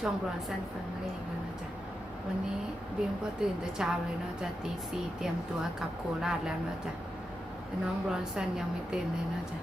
ช่องบรอนสันฟังเลขแล้วนะจ๊ะวันนี้บิมก็ตื่นแต่เช้าเลยเนาะจ๊ะตีสี่เตรียมตัวกลับโคราชแล้วเนาะจ๊ะแต่น้องบรอนสันยังไม่ตื่นเลยเนาะจ๊ะ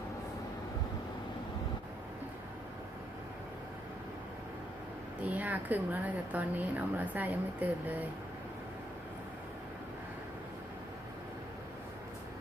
ตีห้าครึ่งแล้วนะจ๊ะตอนนี้น้องบรอนสันยังไม่ตื่นเลย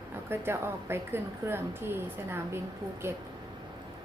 เราก็จะออกไปขึ้นเครื่องที่สนามบินภูเก็ต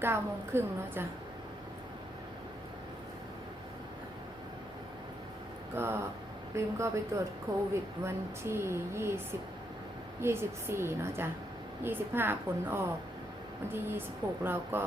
เก้าโมงครึ่งเนาะจ๊ะ ก็ริมก็ไปตรวจโควิดวันที่ยี่สิบยี่สิบสี่เนาะจ๊ะยี่สิบห้าผลออก วันที่ยี่สิบหกเราก็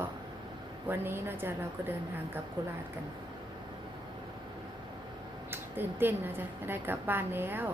วันนี้เนาะจ๊ะเราก็เดินทางกลับโคราชกัน ตื่นเต้นนะจ๊ะจะได้กลับบ้านแล้ว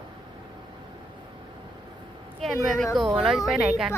เกน where we go เราจะไปไหนกัน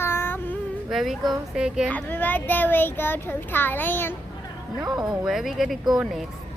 where we go say again Happy birthday, we go to Thailand. no where we gonna go next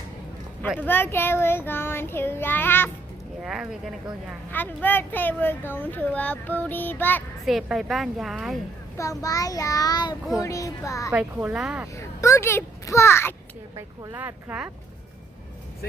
Happy birthday, we're going to your house. yeah we gonna go ยาย Happy birthday, we're going to a booty butt. เสร็จไปบ้านยาย Bye bye, yeah, booty ไป butt. โคราช Booty butt. เสร็จไปโคราชครับ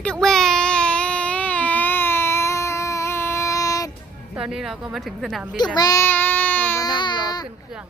The wind. ตอนนี้เราก็มาถึงสนามบิน The แล้วนะเรามานั่งรอขึ้น wind. เครื่อง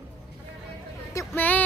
The wind.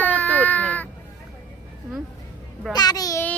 พูดตุดหนึ่งหื มบรอน Daddy.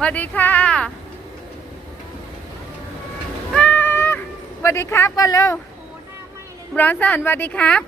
สวัสดีค่ะอ่าสวัสดีครับก่อนเร็วบรอนสันสวัสดีครับ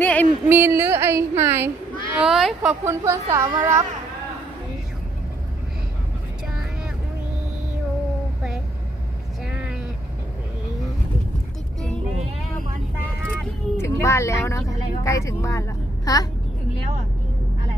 นี่ไอ้มีนหรือไอ้ไม้เอ้ยขอบคุณเพื่อนสาวมารับ Giant wheel, but giant wheel. ถึงบ้านแล้วนะคะใกล้ถึงบ้านแล้ว ฮะ ถึงแล้วอะ อะไร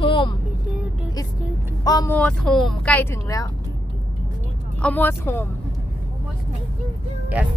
home it's almost home ใกล้ถึงแล้ว almost home yes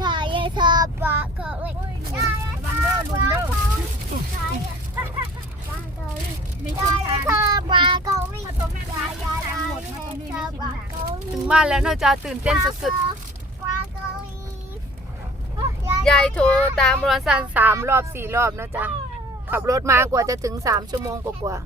ถ่ายเธอปากก็เลยถ่ายเธอปากก็เลยถ่ายเธอปากก็เลยถ่ายเธอปากก็เลยถึงบ้านแล้วน่าจะตื่นเต้นสุดๆ ยายโทรตามรอนซันสามรอบสี่รอบนะจ๊ะ ขับรถมากว่าจะถึงสามชั่วโมงกว่า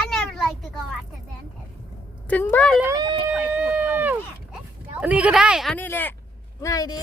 I never like to go out to dentist. ๆถึงบ้านแล้ว อันนี้ก็ได้ อันนี้แหละ ง่ายดี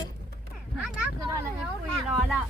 I'm not คือว่าอะไร going คุย to รอแล้ว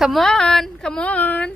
come on come on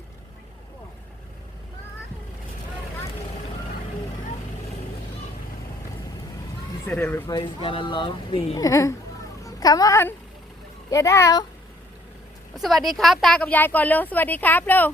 He said everybody's gonna love me. come on ยายดาว สวัสดีครับ ตากับยายก่อนเร็วสวัสดีครับเร็ว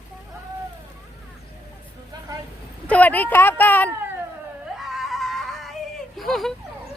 สวัสดีครับก่อน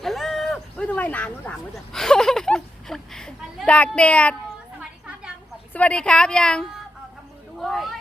ฮัลโหลเฮ้ยทำไมหนาหนูด่างวะจ๊ะตากแดด สวัสดีครับยัง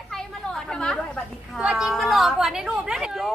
ใครมาหลอกใช่ไหมด้วยสวัสดีค่ะตัวจริงมาหลอกกว่าในรูปแล้วเนี่ยโอ้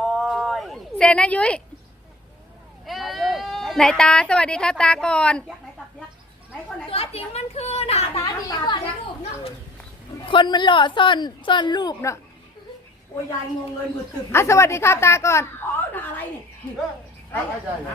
ยเซนะยุ้ยไหนตาสวัสดีครับตาก่อน ตัวจริงมันคือหน้าตาดีกว่าในรูปเนาะคนมันหล่อซ่อนซ่อนรูปเนาะโอ้ยยายงงเงินมือตึกอะสวัสดีครับตาก่อนอ๋อหนาอะไรนี่นี่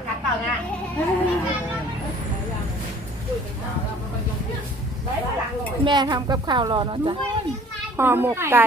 ขาเปล่าเนี่ยแม่ทำกับข้าวรอเนาะจ้ะห่อหมกไก่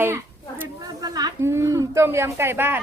อืมต้มยำไก่บ้าน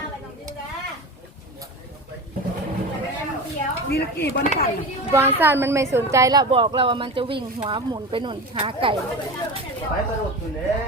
มีลักกี้บนไก่บอนซานมันไม่สนใจแล้วบอกเราว่ามันจะวิ่งหัวหมุนไปหนุนหาไก่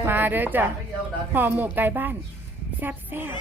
มาเด้อจ้ะห่อหมกไก่บ้าน แซ่บแซ่บ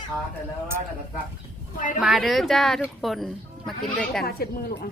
หมาเด้อจ้าทุกคนมากินด้วยกัน เช็ดมือลูกอะ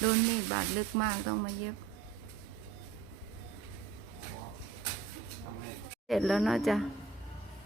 โดนมีดบาดลึกมากต้องมาเย็บ เสร็จแล้วเนาะจ้ะ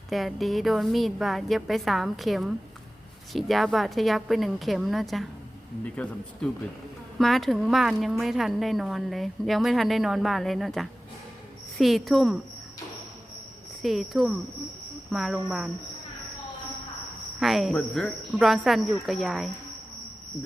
แต่ดีโดนมีดบาดเย็บไปสามเข็ม ฉีดยาบาดทะยักไปหนึ่งเข็มเนาะจ้ะ Because I'm stupid. มาถึงบ้านยังไม่ทันได้นอนเลย ยังไม่ทันได้นอนบ้านเลยเนาะจ้ะสี่ทุ่มสี่ทุ่มมาโรงพยาบาลให้ But very, บรอนสันอยู่กับยาย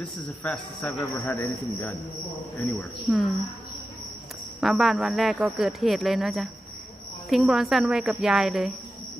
this is the fastest I've ever had anything done anywhere. อืมมาบ้านวันแรกก็เกิดเหตุเลยเนาะจ้ะทิ้งบรอนสันไว้กับยายเลย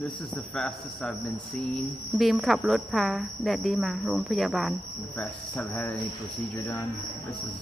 This is the fastest I've been seen, บีมขับรถพาแดดดีมาโรงพยาบาล the fastest I've had any procedure done. This is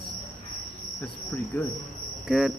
this is pretty good. good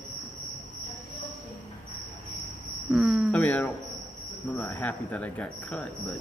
อืม I mean, I don't. I'm not happy that I got cut, but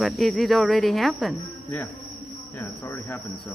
but it it already happened yeah, yeah, it's already happened. So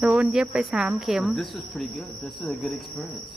โดนเย็บไปสามเข็ม but this was pretty good. This is a good experience.